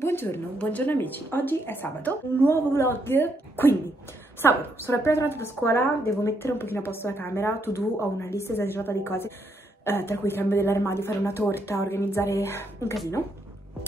Buongiorno, buongiorno amici, oggi è sabato, un nuovo vlog, quindi sabato, sono appena tornata da scuola, devo mettere un pochino a posto la camera, to do, ho una lista esagerata di cose, eh, tra cui il cambio dell'armadio, fare una torta, organizzare un casino.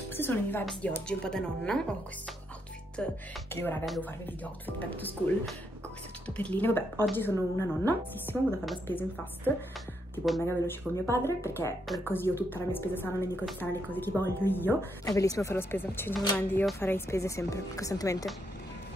Queste sono i vibes di oggi, un po' da nonna, ho questo outfit, che raga, devo farvi video outfit back to school, questo è tutto perline, vabbè, oggi sono una nonna, vado a fare la spesa in fast, tipo mega veloce con mio padre perché così ho tutta la mia spesa sana, le mie cose sane, le cose che voglio io. È bellissimo fare la spesa, ci domandi, io farei spese sempre, costantemente.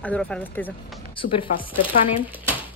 Adoro fare la spesa. Super fast, pane,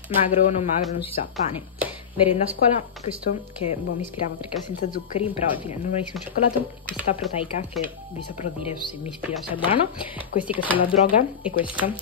magro, non magro, non si sa, pane. Merenda a scuola, questo che boh, mi ispirava perché era senza zuccheri, però oggi è normalissimo cioccolato. Questa proteica che vi saprò dire se mi ispira se è buona. Questi che sono la droga e questa.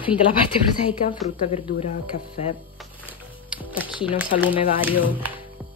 Finita la parte proteica, frutta, verdura, caffè, tacchino, salume vario,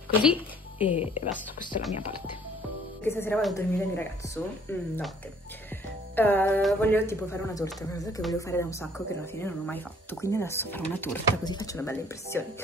così e basta, questa è la mia parte. Questa sera vado a dormire il mio ragazzo, mm, notte. Uh, voglio tipo fare una torta, una cosa che volevo fare da un sacco che alla fine non ho mai fatto, quindi adesso farò una torta così faccio una bella impressione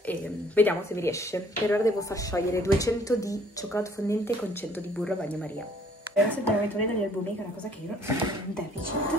e um, vediamo se mi riesce. Per ora devo far sciogliere 200 di cioccolato fondente con 100 di burro a bagnomaria. Se devo mettere dagli albumi, che è una cosa che io sono in deficit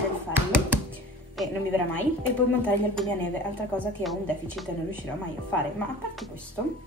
nel farlo e non mi verrà mai. E poi montare gli albumi a neve. Altra cosa che ho un deficit e non riuscirò mai a fare. Ma a parte questo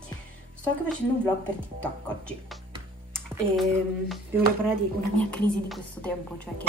sto anche facendo un vlog per TikTok oggi. E vi voglio parlare di una mia crisi di questo tempo cioè che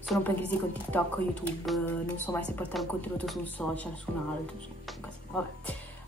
sono un po' in crisi con TikTok, YouTube non so mai se portare un contenuto su un social, su un altro su un casino, vabbè.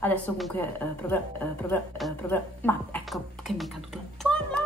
Adesso comunque eh, proverò, eh, proverò, eh, proverò. Ma ecco che mi è caduto il giallo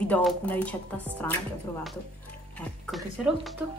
vi do una ricetta strana che ho trovato. Ecco che si è rotto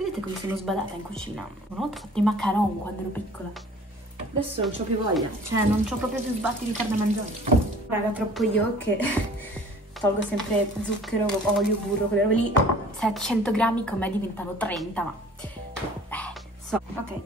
Vedete come sono sbadata in cucina? Una volta ho fatto i macaron quando ero piccola. Adesso non ho più voglia. Cioè, non ho proprio più sbatti di carne mangiare. Raga, troppo io che tolgo sempre zucchero, olio, burro, quelle robe lì. 700 grammi con me diventano 30, ma... Eh, so. Ok.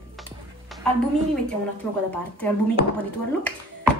Albumini mettiamo un attimo qua da parte. Albumini un po' di tuorlo.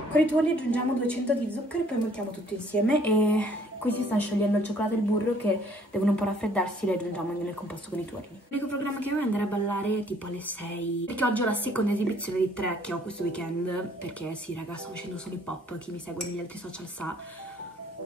Con i tuorli aggiungiamo 200 di zucchero e poi mettiamo tutto insieme e Qui si sta sciogliendo il cioccolato e il burro che devono un po' raffreddarsi e le aggiungiamo nel composto con i tuorli. L'unico programma che ho è andare a ballare tipo alle 6 perché oggi ho la seconda esibizione di tre che ho questo weekend perché sì raga sto facendo solo hip hop, chi mi segue negli altri social sa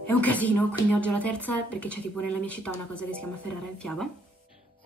è un casino, quindi oggi ho la terza perché c'è tipo nella mia città una cosa che si chiama Ferrara in Fiaba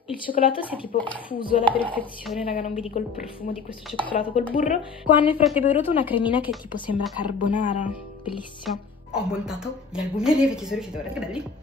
il cioccolato si è tipo fuso alla perfezione, raga, non vi dico il profumo di questo cioccolato col burro. Qua nel frattempo è venuta una cremina che tipo sembra carbonara, bellissima ho montato gli albumi a neve che sono riuscita, guardate che belli.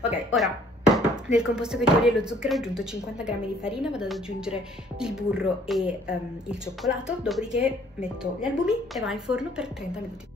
Ok, ora nel composto che toglie lo zucchero ho aggiunto 50 g di farina, vado ad aggiungere il burro e um, il cioccolato, dopodiché metto gli albumi e va in forno per 30 minuti.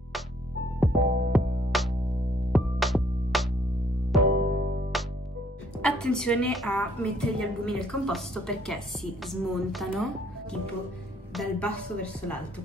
Attenzione a mettere gli albumi nel composto perché si smontano tipo dal basso verso l'alto.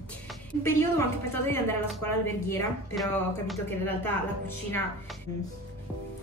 In periodo ho anche pensato di andare alla scuola alberghiera, però ho capito che in realtà la cucina è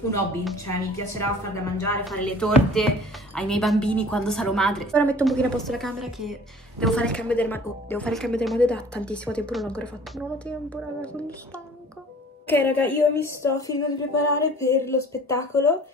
un hobby, cioè mi piacerà far da mangiare, fare le torte ai miei bambini quando sarò madre. Ora metto un pochino a posto la camera che devo fare il cambio del oh, devo fare il cambio del armadio da tantissimo tempo, non l'ho ancora fatto, non ho tempo raga, sono stanca. Ok raga, io mi sto finendo di preparare per lo spettacolo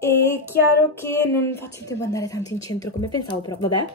è chiaro che non faccio in tempo andare tanto in centro come pensavo, però vabbè.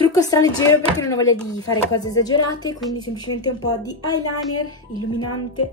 Trucco straleggero perché non ho voglia di fare cose esagerate, quindi semplicemente un po' di eyeliner illuminante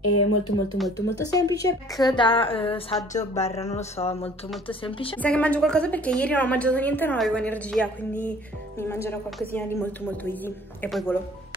e molto molto molto molto semplice. Da uh, saggio barra, non lo so, molto molto semplice. Mi sa che mangio qualcosa perché ieri non ho mangiato niente e non avevo energia, quindi mi mangerò qualcosina di molto molto easy e poi volo.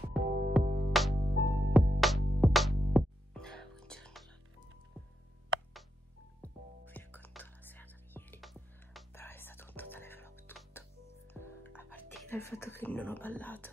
Dal fatto che non ho ballato.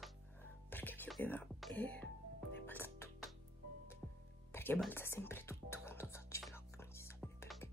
Perché pioveva e è balzato tutto. Perché balza sempre tutto quando faccio i vlog non si sa perché.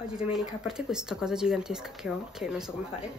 Oggi domenica a parte questa cosa gigantesca che ho che non so come fare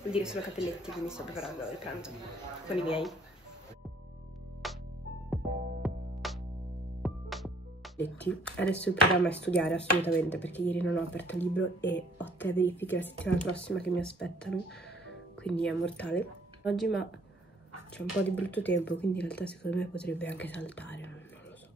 vuol dire sono capelletti quindi sto preparando il pranzo con i miei. Adesso il programma è studiare assolutamente perché ieri non ho aperto il libro e ho tre verifiche la settimana prossima che mi aspettano quindi è mortale. Oggi ma c'è un po' di brutto tempo, quindi in realtà secondo me potrebbe anche saltare, non lo so.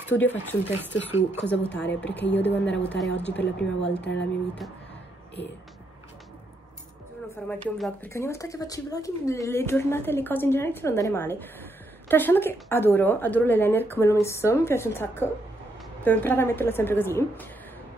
Studio faccio un test su cosa votare, perché io devo andare a votare oggi per la prima volta nella mia vita e non farò mai più un vlog, perché ogni volta che faccio i vlog le, giornate, le cose in generale iniziano ad andare male. Tralasciando che adoro, adoro l'eyeliner come l'ho messo, mi piace un sacco. devo imparare a metterla sempre così.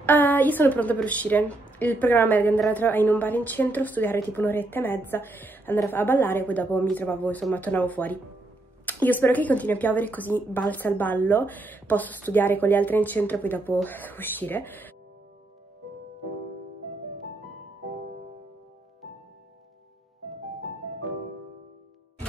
Uh, io sono pronta per uscire. Il programma era di andare in un bar in centro, studiare tipo un'oretta e mezza, andare a ballare e poi dopo mi trovavo, insomma, tornavo fuori. Io spero che continui a piovere così balza il ballo, posso studiare con le altre in centro e poi dopo uscire.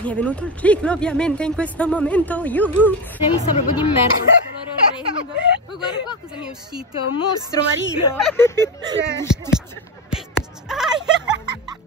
Mi è venuto il ciclo ovviamente in questo momento, yuhu! Hai visto proprio di merda, un colore orrendo. Ma guarda qua cosa mi è uscito, un mostro marino!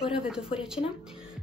Ora vedo fuori a cena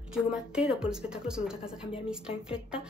Gioco Matteo, dopo lo spettacolo sono venuta a casa a cambiarmi stra in fretta,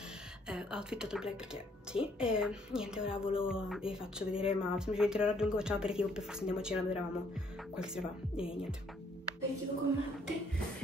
eh, ho twittato il black perché sì, e niente, ora volo e faccio vedere, ma semplicemente lo raggiungo, facciamo aperitivo, poi forse andiamo a cena dove eravamo qualche sera fa, e niente. Aperitivo con Matte,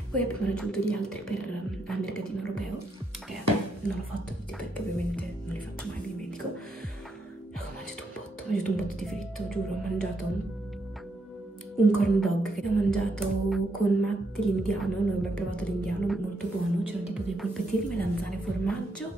poi abbiamo raggiunto gli altri per um, al mercatino europeo, che non l'ho fatto tutti perché ovviamente non li faccio mai, mi dimentico. Ho mangiato un botto, ho mangiato un botto di fritto, giuro, ho mangiato un corn dog che ho mangiato con Matti l'indiano, non ho mai provato l'indiano, molto buono, c'erano tipo dei polpettini, melanzane, formaggio,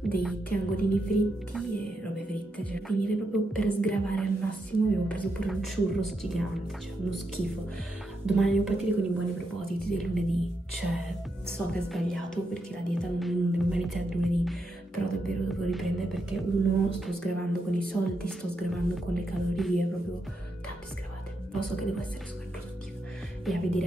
dei triangolini fritti e robe fritte, cioè finire proprio per sgravare al massimo abbiamo preso pure un churros gigante, cioè uno schifo. Domani devo partire con i buoni propositi del lunedì, cioè so che è sbagliato perché la dieta non, non va iniziare il lunedì, però davvero devo riprendere perché uno sto sgravando con i soldi, sto sgravando con le calorie, proprio tanti sgravati lo so che devo essere super produttiva e a vedere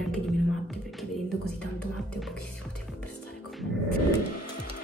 anche di meno matte perché vedendo così tanto matte ho pochissimo tempo per stare con me.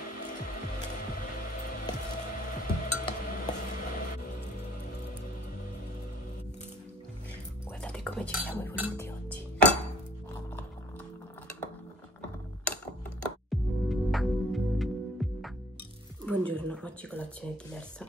Buongiorno, oggi colazione diversa.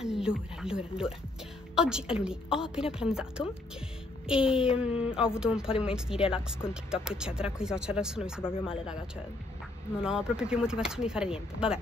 Allora, allora, allora. Oggi è lunedì, ho appena pranzato e um, ho avuto un po' di momento di relax con TikTok, eccetera. Con i social adesso non mi sto proprio male, raga, cioè non ho proprio più motivazione di fare niente. Vabbè.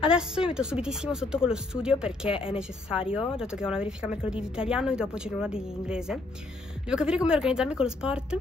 Adesso mi metto subitissimo sotto con lo studio perché è necessario, dato che ho una verifica mercoledì di italiano e dopo ce n'è una di inglese. Devo capire come organizzarmi con lo sport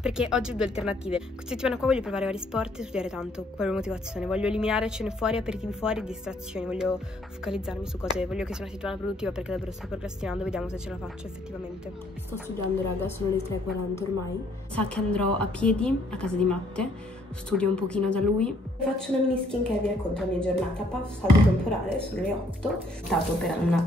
perché oggi ho due alternative. Questa settimana qua voglio provare vari sport e studiare tanto, per motivazione. Voglio eliminare cene fuori, aperitivi fuori, distrazioni. Voglio focalizzarmi su cose, voglio che sia una settimana produttiva perché davvero sto procrastinando, vediamo se ce la faccio effettivamente. Sto studiando raga, sono le 3.40 ormai. Sa che andrò a piedi a casa di Matte studio un pochino da lui. Faccio una mini skincare e vi racconto la mia giornata. Passato temporale, sono le 8. Sono stato per una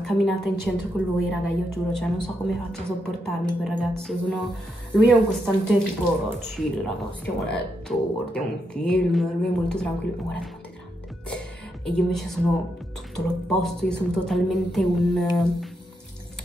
camminata in centro con lui, raga, io giuro, cioè non so come faccio a sopportarmi quel ragazzo. Sono... Lui è un costante tipo chill, raga, stiamo a letto, guardiamo un film, lui è molto tranquillo, ma guardate quanto è grande. E io invece sono tutto l'opposto, io sono totalmente un...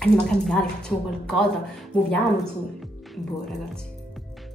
Andiamo a camminare, facciamo qualcosa, muoviamoci. Boh, ragazzi,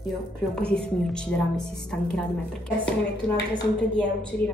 io prima o poi si, mi ucciderà, mi si stancherà di me perché adesso ne metto un'altra sempre di Euceri.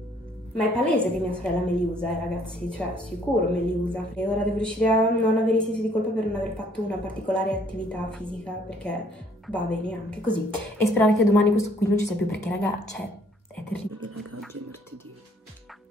Ma è palese che mia sorella me li usa, eh, ragazzi, cioè sicuro me li usa. E ora devo riuscire a non avere i sensi di colpa per non aver fatto una particolare attività fisica, perché va bene anche così. E sperare che domani questo qui non ci sia più, perché raga, cioè, è terribile. Raga, oggi è martedì.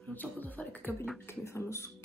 Non so cosa fare con i capelli perché mi fanno schifo,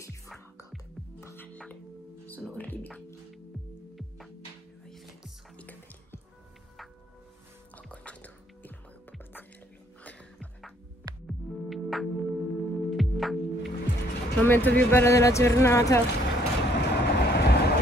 Momento più bello della giornata.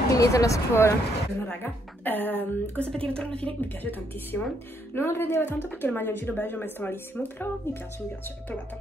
Finita la scuola. Buongiorno raga. Um, questa pettinatura alla fine mi piace tantissimo. Non lo prendeva tanto perché il maglioncino a me sta malissimo, però mi piace, mi piace, l'ho provata.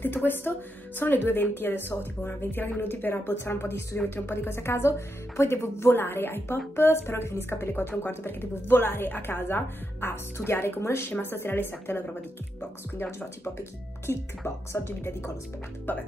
Detto questo, sono le 2.20, adesso ho tipo una ventina di minuti per abbozzare un po' di studio, mettere un po' di cose a caso, poi devo volare ai pop, spero che finisca per le 4 e un quarto perché devo volare a casa a studiare come una scema stasera alle 7 alla prova di kickbox, quindi oggi faccio i pop e kickbox, oggi mi dedico allo sport, vabbè,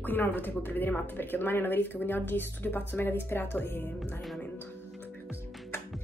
quindi non avrò tempo per vedere mappe perché domani è una verifica, quindi oggi studio pazzo mega disperato e allenamento.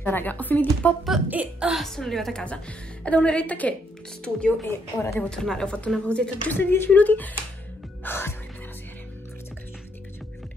Raga, ho finito i pop e uh, sono arrivata a casa. È un'oretta che studio e ora devo tornare. Ho fatto una pausetta giusto di 10 minuti. Oh, devo riprendere la serie. Forse crash fatica, c'è più fare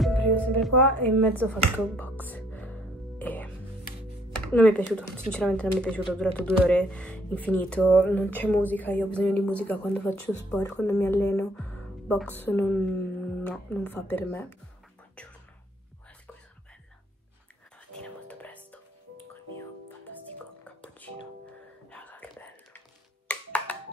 Sempre io, sempre qua e in mezzo ho fatto box. E non mi è piaciuto, sinceramente non mi è piaciuto, è durato due ore infinito. Non c'è musica, io ho bisogno di musica quando faccio sport, quando mi alleno. Box non, no, non fa per me.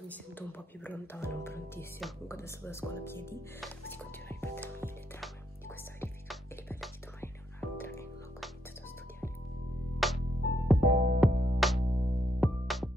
Studiato, mi sento un po' più pronta, ma non prontissima. Comunque adesso vado a scuola a piedi, così continuo a ripetermi le trame di questa verifica e ripeto che domani ne ho un'altra e non ho ancora iniziato a studiare.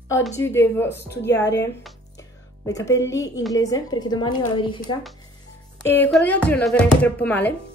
Oggi devo studiare i capelli inglese perché domani ho la verifica e quella di oggi non è andata neanche troppo male.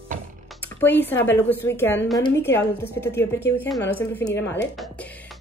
Poi sarà bello questo weekend, ma non mi creo tante aspettative perché i weekend vanno sempre a finire male.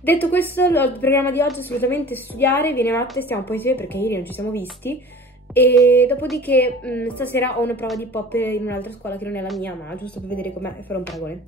Detto questo, il programma di oggi è assolutamente studiare, viene matte, stiamo un po' insieme perché ieri non ci siamo visti. E dopodiché mh, mm, stasera ho una prova di pop in un'altra scuola che non è la mia, ma giusto per vedere com'è e fare un paragone.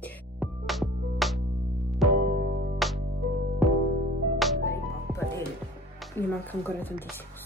mi manca ancora tantissimo.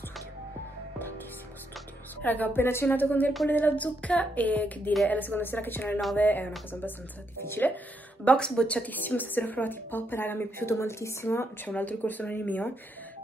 Raga, ho appena cenato con del pollo della zucca e che dire, è la seconda sera che ceno alle 9, è una cosa abbastanza difficile. Box bocciatissimo, stasera ho provato hip hop, raga, mi è piaciuto moltissimo, c'è un altro corso non è il mio.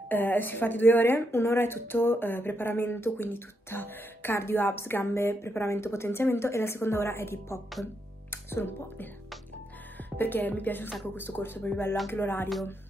Eh, si fatti due ore, un'ora è tutto eh, preparamento, quindi tutta cardio, abs, gambe, preparamento, potenziamento e la seconda ora è di hip hop. Sono un po' nella perché mi piace un sacco questo corso, è proprio bello anche l'orario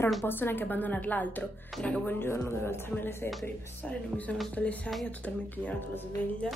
però non posso neanche abbandonare l'altro. Raga, buongiorno, devo alzarmi alle 6 per ripassare, non mi sono alzata alle 6, ho totalmente ignorato la sveglia.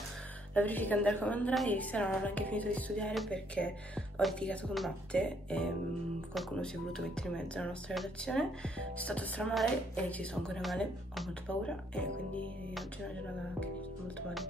La verifica andrà come andrà, ieri sera non ho neanche finito di studiare perché ho litigato con Matte e um, qualcuno si è voluto mettere in mezzo alla nostra relazione. È stato stramale e ci sono ancora male, ho molto paura e quindi oggi è una giornata che mi sto molto male.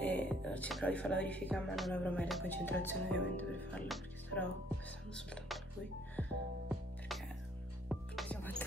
E uh, cercherò di fare la verifica ma non avrò mai la concentrazione ovviamente per farla perché starò pensando soltanto a lui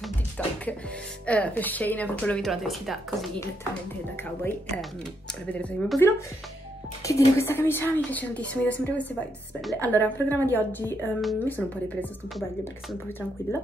un TikTok uh, per Shane, per quello vi trovate vestita così letteralmente da cowboy, um, per vedere sul mio profilo. Che dire, questa camicia mi piace tantissimo, mi dà sempre queste vibes belle. Allora, il programma di oggi, um, mi sono un po' ripresa, sto un po' meglio perché sono un po' più tranquilla.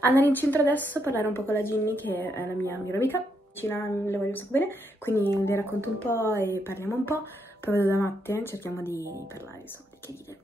Andare in centro adesso, parlare un po' con la Ginny, che è la mia migliore amica. Cina le voglio sacco bene, quindi le racconto un po' e parliamo un po'. Poi vedo da Matte, cerchiamo di parlare, insomma, di chiedere.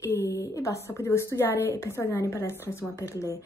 E, e basta, poi devo studiare e pensavo di andare in palestra, insomma, per le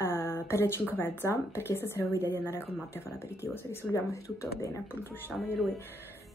uh, per le 5 e mezza, perché stasera ho idea di andare con Matti a fare l'aperitivo, se risolviamo se tutto va bene, appunto usciamo di lui,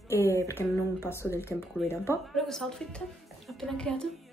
e perché non passo del tempo con lui da un po'. Guarda questo outfit appena creato.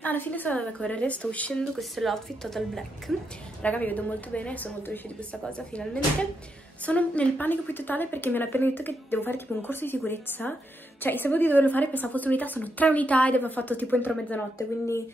Alla fine sono andata a correre, sto uscendo, questo è l'outfit total black. Raga, mi vedo molto bene, sono molto felice di questa cosa, finalmente. Sono nel panico più totale perché mi hanno appena detto che devo fare tipo un corso di sicurezza. Cioè, sapevo di doverlo fare, pensavo fosse unità, sono tre unità ed avevo fatto tipo entro mezzanotte, quindi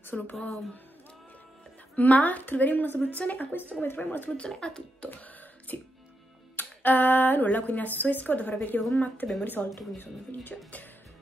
sono un po'... Ma troveremo una soluzione a questo come troveremo una soluzione a tutto. Sì. Uh, nulla, quindi adesso esco, vado a fare aperitivo con Matte, abbiamo risolto, quindi sono felice.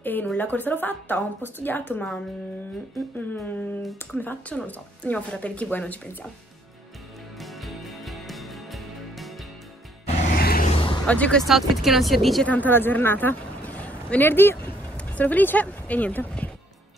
E nulla, corsa l'ho fatta, ho un po' studiato, ma mm, mm, mm, come faccio? Non lo so. Andiamo a fare aperitivo e non ci pensiamo. Oggi questo outfit che non si addice tanto alla giornata. Venerdì, sono felice e niente.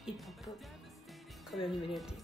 Il pop, come ogni venerdì.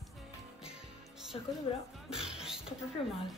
Sta cosa però, sta proprio male.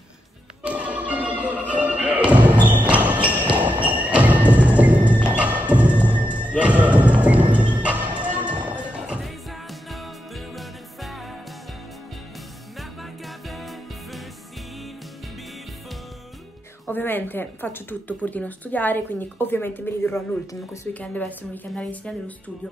Ovviamente faccio tutto pur di non studiare, quindi ovviamente mi ridurrò all'ultimo. Questo weekend deve essere un weekend all'insegna dello studio.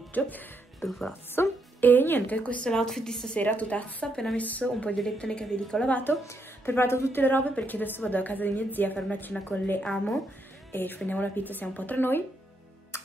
Brutto lasso. E niente, questo è l'outfit di stasera, tutazza, appena messo un po' di oletto nei capelli che ho lavato. Preparato tutte le robe perché adesso vado a casa di mia zia fare una cena con le amo e ci prendiamo la pizza, siamo un po' tra noi.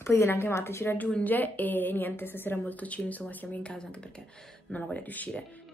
Poi viene anche Matte, ci raggiunge e niente, stasera molto chill, insomma siamo in casa anche perché non ho voglia di uscire.